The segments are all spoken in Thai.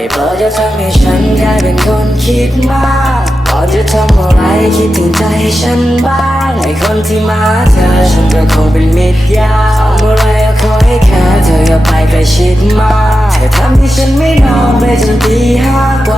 ำให้ฉันกลายเป็นคนคิดมากก่อนจะทำอะไรคิดถึงใจฉันบ้างไอคนที่มาเธอฉันก็คงเป็นมิตรยาวทำอะไรก็ขอให้แค่เธออย่าไปใกล้ชิดมากเธอทำให้ฉันไม่นอนไปจนตีห้ากว่า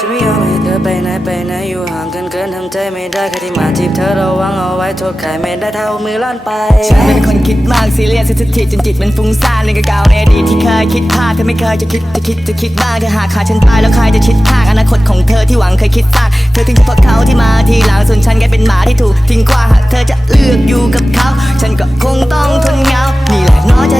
จะไม่ยอมให้เธอไปไหนไปไหนอยู่ห่างกันเกินทำใจไม่ได้ใครที่มาจีบเธอระวังเอาไว้โทษใครไม่ได้เท่ามือลั่นไปฉันเป็นคนคิดมากซีเรียสเซนซิทีฟจนจิตมันฟุ้งซ่านเรื่องเก่าในอดีตที่เคยคิดพลาดเธอไม่เคยจะคิดจะคิดจะคิดบ้างถ้าหากขาดฉันไปแล้วใครจะชิดข้างอนาคตของเธอที่หวังเคยคิดสร้างเธอทิ้งเฉพาะเขาที่มาทีหลังส่วนฉันกลายเป็นหมาที่ถูกทิ้งกว้างหากเธอจะเลือกอยู่กับเขาฉันก็คงต้องทนเหงานี่แหละน้อยใจ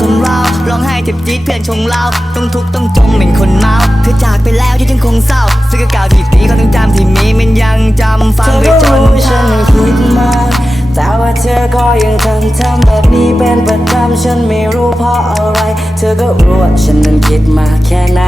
คนเราร้องไห้เจ็บจี๊ดเพื่อนชงเราต้องทุกข์ต้องจมเป็นคนเมาเธอจากไปแล้วยังคงเศร้า ก็เก่าที่ตีความทรงจำที่มีมันยังจำฟังไปก็จนรู้ฉันไม่คิดมากแต่ว่าเธอก็ยังทำทำแบบนี้เป็นประจำฉันไม่รู้เพราะอะไร เธอก็รู้ว่าฉันนั้นคิดมาแค่ไหน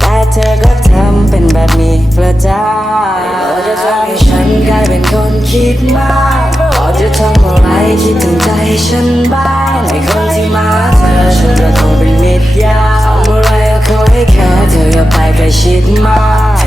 แต่เธอก็ทำเป็นแบบนี้ประจำเราจะทำให้ฉันกลายเป็นคนคิดมากเราจะทำอะไรคิดถึงใจฉันบ้างไอคนที่มาเธอฉันก็คงเป็นมิตรยาวทำอะไรก็ขอให้แค่เธออย่าไปใกล้ชิดมาก